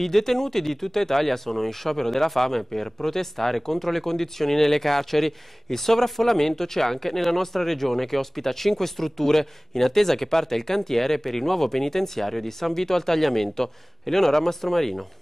I detenuti di tutta Italia sono in sciopero della fame per protestare contro le condizioni nelle carceri. Il sovraffollamento c'è anche nella nostra regione che ospita cinque strutture in attesa che parte il cantiere per il nuovo penitenziario di San Vito al Tagliamento. Eleonora Mastromarino.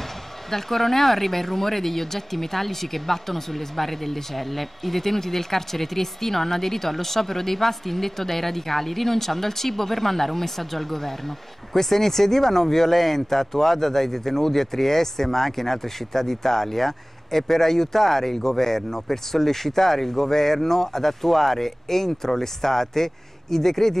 Dal coroneo arriva il rumore degli oggetti metallici che battono sulle sbarre delle celle. I detenuti del carcere triestino hanno aderito allo sciopero dei pasti indetto dai radicali, rinunciando al cibo per mandare un messaggio al governo. Questa iniziativa non violenta attuata dai detenuti a Trieste ma anche in altre città d'Italia è per aiutare il governo, per sollecitare il governo ad attuare entro l'estate i decreti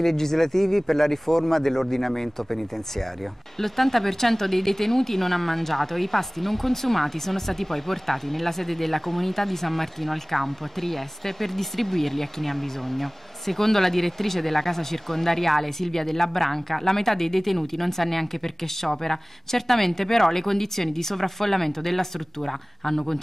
legislativi per la riforma dell'ordinamento penitenziario. L'80% dei detenuti non ha mangiato e i pasti non consumati sono stati poi portati nella sede della comunità di San Martino al Campo, a Trieste, per distribuirli a chi ne ha bisogno. Secondo la direttrice della casa circondariale Silvia Della Branca, la metà dei detenuti non sa neanche perché sciopera. Certamente però le condizioni di sovraffollamento della struttura hanno contribuito.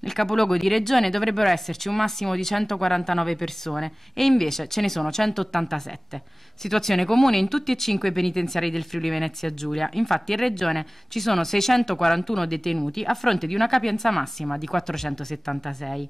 Nel capoluogo di regione dovrebbero esserci un massimo di 149 persone e invece ce ne sono 187. Situazione comune in tutti e cinque i penitenziari del Friuli Venezia Giulia. Infatti in regione ci sono 641 detenuti a fronte di una capienza massima di 476.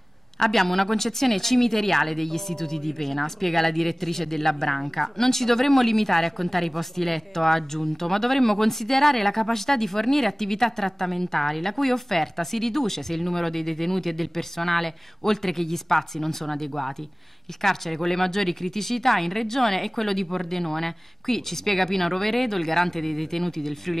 Abbiamo una concezione cimiteriale degli istituti di pena, spiega la direttrice della Branca. Non ci dovremmo limitare a contare i posti letto, ha aggiunto, ma dovremmo considerare la capacità di fornire attività trattamentali, la cui offerta si riduce se il numero dei detenuti e del personale, oltre che gli spazi, non sono adeguati. Il carcere con le maggiori criticità in regione è quello di Pordenone. Qui, ci spiega Pino Roveredo, il garante dei detenuti del Friuli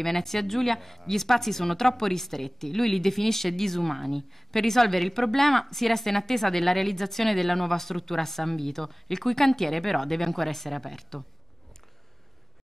Venezia Giulia, gli spazi sono troppo ristretti. Lui li definisce disumani. Per risolvere il problema si resta in attesa attesa della realizzazione della nuova struttura a San Vito, il cui cantiere però deve ancora essere aperto.